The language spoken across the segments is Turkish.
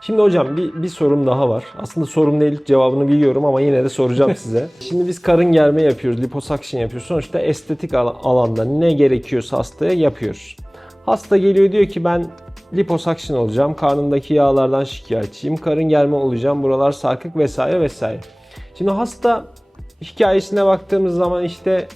Şimdi hocam bir, bir sorum daha var. Aslında sorum değil cevabını biliyorum ama yine de soracağım size. Şimdi biz karın germe yapıyoruz, liposuction yapıyoruz. Sonuçta estetik al- alanda ne gerekiyorsa hastaya yapıyoruz. Hasta geliyor diyor ki ben liposuction olacağım, karnımdaki yağlardan şikayetçiyim, karın germe olacağım, buralar sarkık vesaire vesaire. Şimdi hasta hikayesine baktığımız zaman işte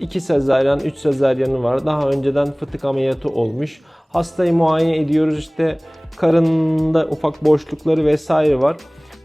2 sezaryen, 3 sezaryanı var. Daha önceden fıtık ameliyatı olmuş. Hastayı muayene ediyoruz işte karında ufak boşlukları vesaire var.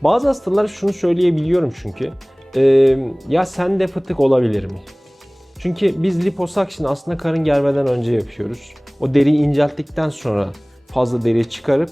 Bazı hastalar şunu söyleyebiliyorum çünkü. Ee, ya sende fıtık olabilir mi? Çünkü biz liposuction aslında karın germeden önce yapıyoruz. O deriyi incelttikten sonra fazla deriyi çıkarıp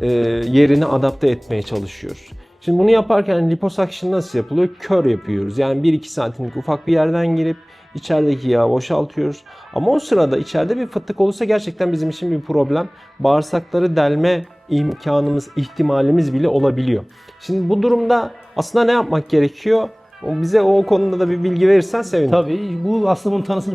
e, yerini adapte etmeye çalışıyoruz. Şimdi bunu yaparken liposuction nasıl yapılıyor? Kör yapıyoruz. Yani 1-2 santimlik ufak bir yerden girip içerideki yağı boşaltıyoruz. Ama o sırada içeride bir fıtık olursa gerçekten bizim için bir problem. Bağırsakları delme imkanımız, ihtimalimiz bile olabiliyor. Şimdi bu durumda aslında ne yapmak gerekiyor? O- Bize o konuda da bir bilgi verirsen sevinirim. Tabii bu aslında bunun tanısını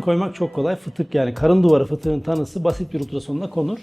koymak çok kolay. Fıtık yani karın duvarı fıtığın tanısı basit bir ultrasonla konur.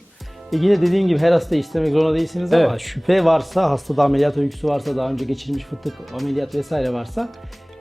E yine dediğim gibi her hasta istemek zorunda değilsiniz ama Evet. şüphe varsa, hastada ameliyat öyküsü varsa, daha önce geçirilmiş fıtık ameliyat vesaire varsa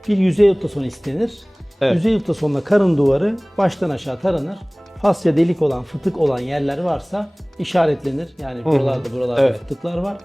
bir yüzey ultrason istenir. Evet. Yüzey ultrasonla karın duvarı baştan aşağı taranır. Fasya delik olan, fıtık olan yerler varsa işaretlenir. Yani buralarda buralarda Evet. fıtıklar var.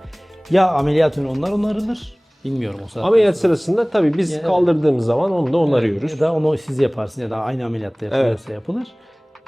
Ya ameliyat önü onlar onarılır. Bilmiyorum o saatten Ameliyat sonra. sırasında tabii biz Evet. kaldırdığımız zaman onu da onarıyoruz. Ya da onu siz yaparsınız ya da aynı ameliyatta yapılıyorsa yapılır.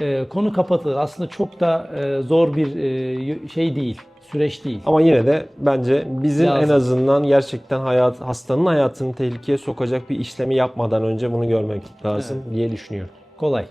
Ee, konu kapatılır. Aslında çok da e, zor bir e, şey değil, süreç değil. Ama yine de bence bizim Lazım. en azından gerçekten hayat hastanın hayatını tehlikeye sokacak bir işlemi yapmadan önce bunu görmek lazım diye düşünüyorum. Kolay.